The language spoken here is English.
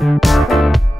Música